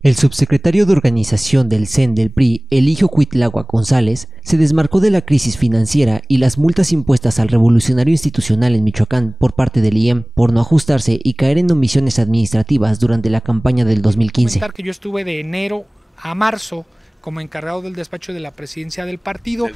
El subsecretario de Organización del CEN del PRI, Eligio Cuitlagua González, se desmarcó de la crisis financiera y las multas impuestas al revolucionario institucional en Michoacán por parte del IEM por no ajustarse y caer en omisiones administrativas durante la campaña del 2015. que yo estuve de enero a marzo como encargado del despacho de la presidencia del partido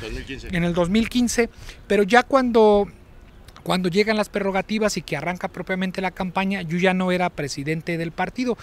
en el 2015, pero ya cuando cuando llegan las prerrogativas y que arranca propiamente la campaña, yo ya no era presidente del partido.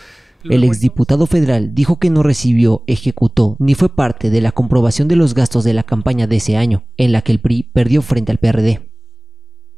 el exdiputado federal dijo que no recibió, ejecutó ni fue parte de la comprobación de los gastos de la campaña de ese año, en la que el PRI perdió frente al PRD.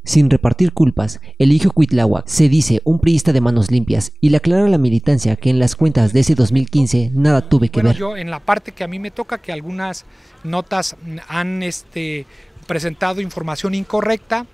Sin repartir culpas, Eligio Cuitláhuac se dice un priista de manos limpias y le aclara a la militancia que en las cuentas de ese 2015 nada tuve que ver. Yo en la parte que a mí me toca que algunas notas han este, presentado información incorrecta,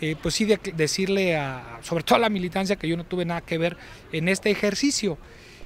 eh, pues sí decirle a, sobre todo a la militancia que yo no tuve nada que ver en este ejercicio.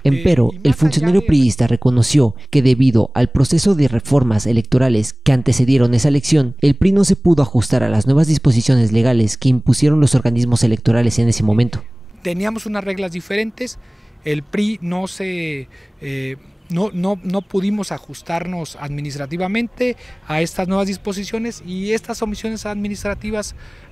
Empero, eh, el funcionario priista reconoció que debido al proceso de reformas electorales que antecedieron esa elección, el PRI no se pudo ajustar a las nuevas disposiciones legales que impusieron los organismos electorales en ese momento. Teníamos unas reglas diferentes, el PRI no se... Eh, no, no, no pudimos ajustarnos administrativamente a estas nuevas disposiciones y estas omisiones administrativas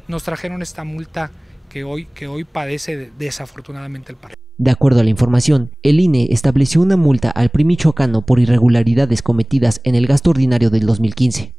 nos trajeron esta multa que hoy, que hoy padece desafortunadamente el partido. De acuerdo a la información, el INE estableció una multa al PRI michoacano por irregularidades cometidas en el gasto ordinario del 2015.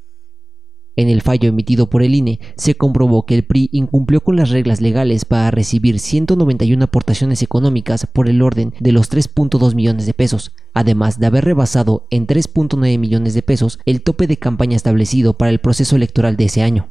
En el fallo emitido por el INE, se comprobó que el PRI incumplió con las reglas legales para recibir 191 aportaciones económicas por el orden de los 3.2 millones de pesos, además de haber rebasado en 3.9 millones de pesos el tope de campaña establecido para el proceso electoral de ese año.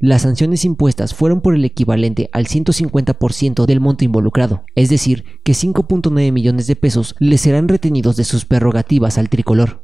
Las sanciones impuestas fueron por el equivalente al 150% del monto involucrado, es decir, que 5.9 millones de pesos le serán retenidos de sus prerrogativas al tricolor.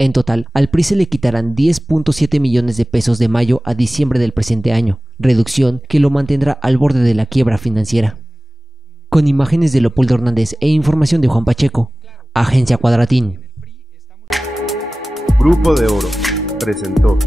En total, al PRI se le quitarán 10.7 millones de pesos de mayo a diciembre del presente año, reducción que lo mantendrá al borde de la quiebra financiera. Con imágenes de Leopoldo Hernández e información de Juan Pacheco, Agencia Cuadratín. Grupo de Oro presentó